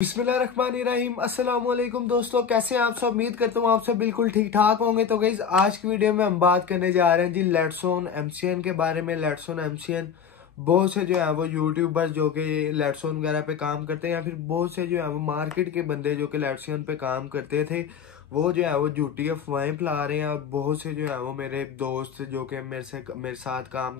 बिस्मिल्लाहिर्रहमानिर्रहीम। अस्सलाम वालेकुम दोस्तों, कैसे हैं आप सब? उम्मीद करता हूँ आप सब बिल्कुल ठीक ठाक होंगे। तो गई आज की वीडियो में हम बात करने जा रहे हैं जी लेट्सोन एमसीएन के बारे में। लेट्सोन एमसीएन बहुत से जो है वो यूट्यूबर्स जो कि लेट्सोन वगैरह पे काम करते हैं, या फिर बहुत से जो है वो मार्केट के बंदे जो कि लेट्सोन पे काम करते थे। वो जो है, वो झूठी अफवाहें फैला रहे हैं। और बहुत से जो है, वो मेरे दोस्त जो कि मेरे से, मेरे साथ काम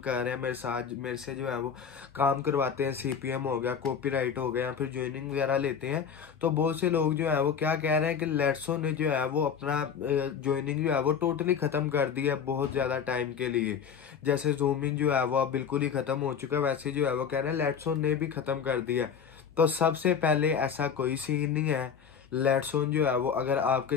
कर रहे हैं, मेरे साथ मेरे से जो है, वो काम करवाते हैं। सीपीएम हो गया कॉपीराइट हो गया फिर ज्वाइनिंग वगैरह लेते हैं। तो बहुत से लोग जो है, वो क्या कह रहे हैं कि लेट्सो ने जो है, वो अपना ज्वाइनिंग जो है, वो टोटली ख़त्म कर दिया है बहुत ज़्यादा टाइम के लिए। जैसे जूमिंग जो है, वो अब बिल्कुल ही ख़त्म हो चुका है, वैसे जो है, वो कह रहे हैं लेट्सो ने भी ख़त्म कर दिया तो सबसे पहले ऐसा कोई सीन नहीं है। लेट्सोन जो है, वो अगर आपके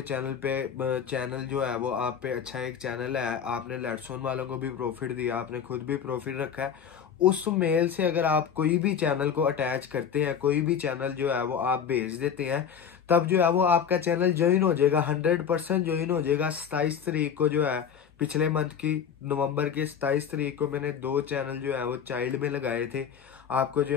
चैनल पे चैनल जो है, वो आप पे अच्छा एक चैनल है, आपने लेट्सोन वालों को भी प्रॉफिट दिया, आपने खुद भी प्रॉफिट रखा है, उस मेल से अगर आप कोई भी चैनल को अटैच करते हैं, कोई भी चैनल जो है, वो आप भेज देते हैं, तब जो है, वो आपका चैनल ज्वाइन हो जाएगा हंड्रेड परसेंट ज्वाइन हो जाएगा। सताइस तारीख को जो है, पिछले मंथ की, नवंबर के सताइस तारीख को मैंने दो चैनल जो है, वो चाइल्ड में लगाए थे। आपको जो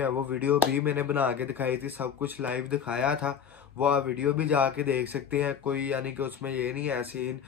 है वो वीडियो भी मैंने बना के दिखाई थी, सब कुछ लाइव दिखाया था। वो आप वीडियो भी जाके देख सकते हैं। कोई यानी कि उसमें ये नहीं है सीन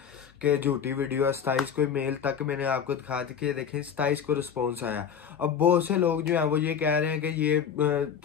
के झूठी वीडियो है। कोई मेल तक मैंने आपको दिखा दी कि देखें, सताइस को रिस्पॉन्स आया। अब बहुत से लोग जो है वो ये कह रहे हैं कि ये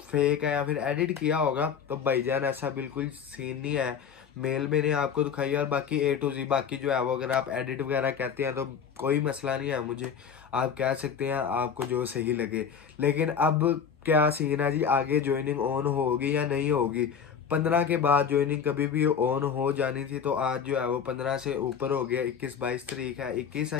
फेक है या फिर एडिट किया होगा तो भाईजान ऐसा बिल्कुल सीन नहीं है। मेल मैंने आपको दिखाई और बाकी ए टू जी बाकी जो है वो अगर आप एडिट वगैरह कहते हैं तो कोई मसला नहीं है मुझे। आप कह सकते हैं, आपको जो सही लगे। लेकिन अब क्या सीन है जी? आगे ज्वाइनिंग ऑन होगी या नहीं होगी? पंद्रह के बाद ज्वाइनिंग कभी भी ऑन हो जानी थी तो आज जो है वो पंद्रह से ऊपर हो गया, इक्कीस बाईस तारीख है, इक्कीस है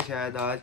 शायद आज।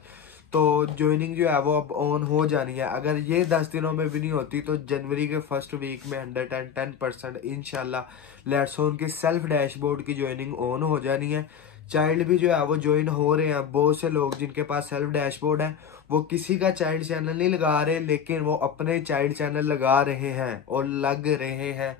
तो ज्वाइनिंग जो है वो अब ऑन हो जानी है। अगर ये दस दिनों में भी नहीं होती तो जनवरी के फ़र्स्ट वीक में हंड्रेड एंड टेन परसेंट इनशाला लेट्सोन की सेल्फ डैशबोर्ड की ज्वाइनिंग ऑन हो जानी है। चाइल्ड भी जो है वो ज्वाइन हो रहे हैं। बहुत से लोग जिनके पास सेल्फ डैशबोर्ड है, वो किसी का चाइल्ड चैनल नहीं लगा रहे, लेकिन वो अपने चाइल्ड चैनल लगा रहे हैं और लग रहे हैं।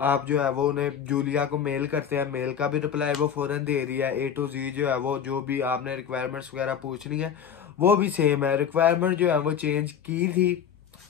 आप जो है वो उन्हें जूलिया को मेल करते हैं। मेल का भी रिप्लाई वो फ़ौरन दे रही है। ए टू जी जो है वो, जो भी आपने रिक्वायरमेंट्स वगैरह पूछनी है वो भी सेम है। रिक्वायरमेंट जो है, वो चेंज की थी।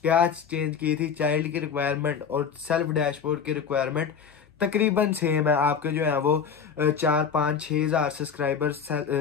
क्या चेंज की थी चाइल्ड की रिक्वायरमेंट और सेल्फ डैशबोर्ड की रिक्वायरमेंट तकरीबन सेम है। आपके जो है वो चार, पाँच छः हज़ार सब्सक्राइबर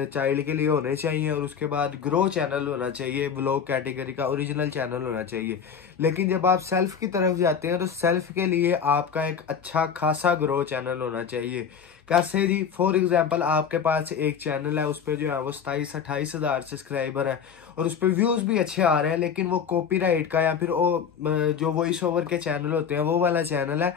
चाइल्ड के लिए होने चाहिए और उसके बाद ग्रो चैनल होना चाहिए ब्लॉग कैटेगरी का ओरिजिनल चैनल होना चाहिए। लेकिन जब आप सेल्फ की तरफ़ जाते हैं तो सेल्फ के लिए आपका एक अच्छा खासा ग्रो चैनल होना चाहिए। कैसे जी? फॉर एग्ज़ाम्पल आपके पास एक चैनल है उस पर जो है वो सताईस, अट्ठाईस हज़ार सब्सक्राइबर है और उस पर व्यूज़ भी अच्छे आ रहे हैं, लेकिन वो कॉपीराइट का या फिर वो जो वॉइस ओवर के चैनल होते हैं, वो वाला चैनल है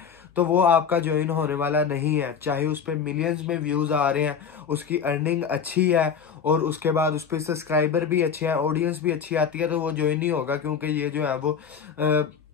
तो वो आपका ज्वाइन होने वाला नहीं है। चाहे उस पर मिलियंस में व्यूज़ आ रहे हैं, उसकी अर्निंग अच्छी है और उसके बाद उस पर सब्सक्राइबर भी अच्छे हैं ऑडियंस भी अच्छी आती है तो वो ज्वाइन नहीं होगा, क्योंकि ये जो है वो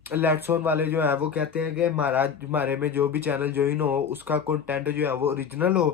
लेट्सोन वाले जो है, वो कहते हैं कि हमारा हमारे में जो भी चैनल ज्वाइन हो, उसका कंटेंट जो है वो ओरिजिनल हो।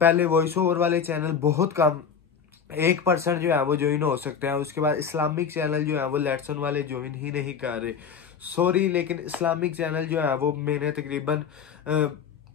पहले वॉइस ओवर वाले चैनल बहुत कम, एक परसेंट जो है वो ज्वाइन हो सकते हैं। उसके बाद इस्लामिक चैनल जो है वो लेट्सन वाले ज्वाइन ही नहीं कर रहे। सॉरी लेकिन इस्लामिक चैनल जो है वो मैंने तकरीबन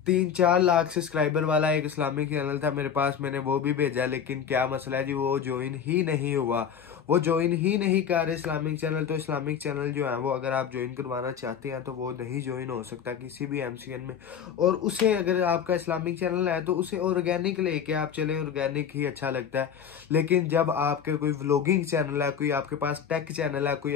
तीन चार लाख सब्सक्राइबर वाला एक इस्लामिक चैनल था मेरे पास, मैंने वो भी भेजा, लेकिन क्या मसला है जी, वो ज्वाइन ही नहीं हुआ। वो ज्वाइन ही नहीं कर रहे इस्लामिक चैनल तो इस्लामिक चैनल जो है, वो अगर आप ज्वाइन करवाना चाहते हैं तो वो नहीं ज्वाइन हो सकता किसी भी एमसीएन में। और उसे अगर आपका इस्लामिक चैनल है तो उसे ऑर्गेनिक लेके आप चले ऑर्गेनिक ही अच्छा लगता है। लेकिन जब आपके कोई व्लॉगिंग चैनल है, कोई आपके पास टेक चैनल है, कोई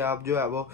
आप जो है, वो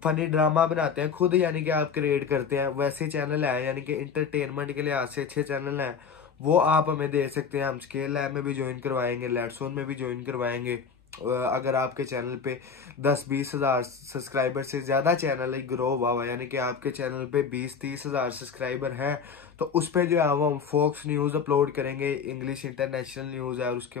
फनी ड्रामा बनाते हैं, खुद यानी कि आप क्रिएट करते हैं, वैसे चैनल है, यानी कि इंटरटेनमेंट के लिहाज से अच्छे चैनल हैं, वो आप हमें दे सकते हैं हम स्केल लैब में भी ज्वाइन करवाएँगे लेटसोन में भी ज्वाइन करवाएँगे। अगर आपके चैनल पे दस बीस हज़ार सब्सक्राइबर से ज़्यादा चैनल है ग्रो हुआ हुआ, यानी कि आपके चैनल पे बीस तीस हज़ार सब्सक्राइबर हैं तो उस पर जो है वो हम फोक्स न्यूज़ अपलोड करेंगे, इंग्लिश इंटरनेशनल न्यूज़ है, और उसके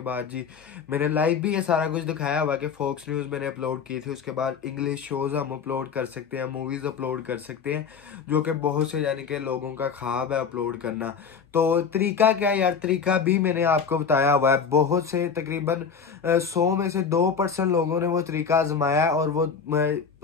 बाद जी मैंने लाइव भी ये सारा कुछ दिखाया हुआ कि फोक्स न्यूज़ मैंने अपलोड की थी, उसके बाद इंग्लिश शोज़ हम अपलोड कर सकते हैं, मूवीज़ अपलोड कर सकते हैं, जो कि बहुत से यानी कि लोगों का ख्वाब है अपलोड करना। तो तरीका क्या यार? तरीका भी मैंने आपको बताया हुआ है। बहुत से, तकरीबन सौ में से दो परसेंट लोगों ने वो तरीका आजमाया और वो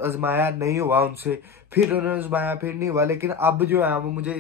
आजमाया नहीं हुआ उनसे। फिर उन्होंने जुबाया फिर नहीं हुआ, लेकिन अब जो है, वो मुझे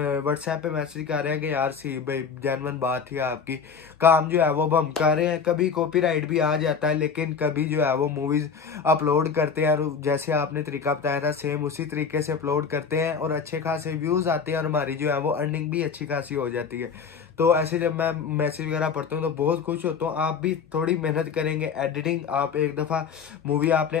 व्हाट्सएप पे मैसेज कर रहे हैं कि यार सी, भाई जैनवन बात थी आपकी। काम जो है, वो अब हम कर रहे हैं, कभी कॉपीराइट भी आ जाता है, लेकिन कभी जो है, वो मूवीज़ अपलोड करते हैं, और जैसे आपने तरीका बताया था सेम उसी तरीके से अपलोड करते हैं, और अच्छे खासे व्यूज़ आते हैं, और हमारी जो है, वो अर्निंग भी अच्छी खासी हो जाती है। तो ऐसे जब मैं मैसेज वगैरह पढ़ता हूँ तो बहुत खुश होता हूँ। आप भी थोड़ी मेहनत करेंगे एडिटिंग आप एक दफ़ा मूवी आपने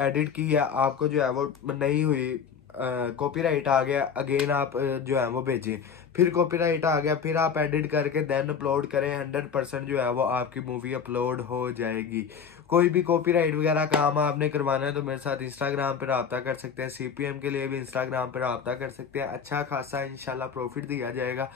एडिट की है, आपको जो है, वो नहीं हुई। कॉपीराइट आ गया। अगेन आप जो है वो भेजिए फिर कॉपीराइट आ गया। फिर आप एडिट करके देन अपलोड करें। हंड्रेड परसेंट जो है वो आपकी मूवी अपलोड हो जाएगी। कोई भी कॉपीराइट वगैरह काम आपने करवाना है तो मेरे साथ इंस्टाग्राम पर रबता कर सकते हैं। सीपीएम के लिए भी इंस्टाग्राम पर रबता कर सकते हैं। अच्छा खासा इंशाल्लाह प्रॉफिट दिया जाएगा।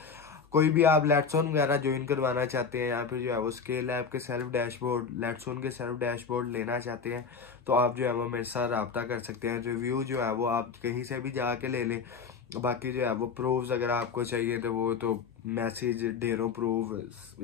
कोई भी आप लेटसोन वगैरह ज्वाइन करवाना चाहते हैं या फिर जो है वो स्केल ऐप के सेल्फ डैशबोर्ड लेटसोन के सेल्फ डैशबोर्ड लेना चाहते हैं तो आप जो है वो मेरे साथ रबता कर सकते हैं। रिव्यू जो है वो आप कहीं से भी जाके ले लें। बाकी जो है, वो प्रूफ्स अगर आपको चाहिए तो वो तो मैसेज ढेरों प्रूफ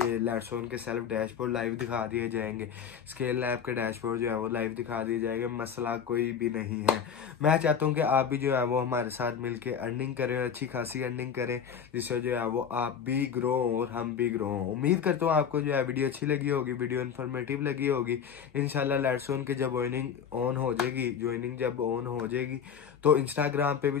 ये लेट्सोन के सेल्फ डैशबोर्ड लाइव दिखा दिए जाएँगे। स्केल लैब के डैशबोर्ड जो है, वो लाइव दिखा दिए जाएँगे। मसला कोई भी नहीं है। मैं चाहता हूँ कि आप भी जो है, वो हमारे साथ मिलके अर्निंग करें अच्छी खासी अर्निंग करें, जिससे जो है, वो आप भी ग्रो हों और हम भी ग्रो हों। उम्मीद करता हूँ आपको जो है वीडियो अच्छी लगी होगी वीडियो इन्फॉर्मेटिव लगी होगी। इनशाला लेट्सोन के जब ज्वाइनिंग ऑन हो जाएगी ज्वाइनिंग जब ऑन हो जाएगी तो इंस्टाग्राम पे भी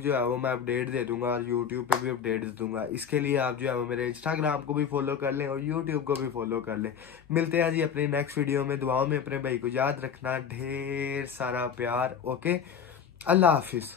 जो है वो मैं अपडेट दे दूँगा और यूट्यूब पे भी अपडेट दे दूँगा। इसके लिए आप जो है वो मेरे इंस्टाग्राम को भी फॉलो कर लें और यूट्यूब को भी फॉलो कर लें। मिलते हैं जी अपने नेक्स्ट वीडियो में। दुआओं में अपने भाई को याद रखना। ढेर सारा प्यार ओके अल्लाह हाफिज़।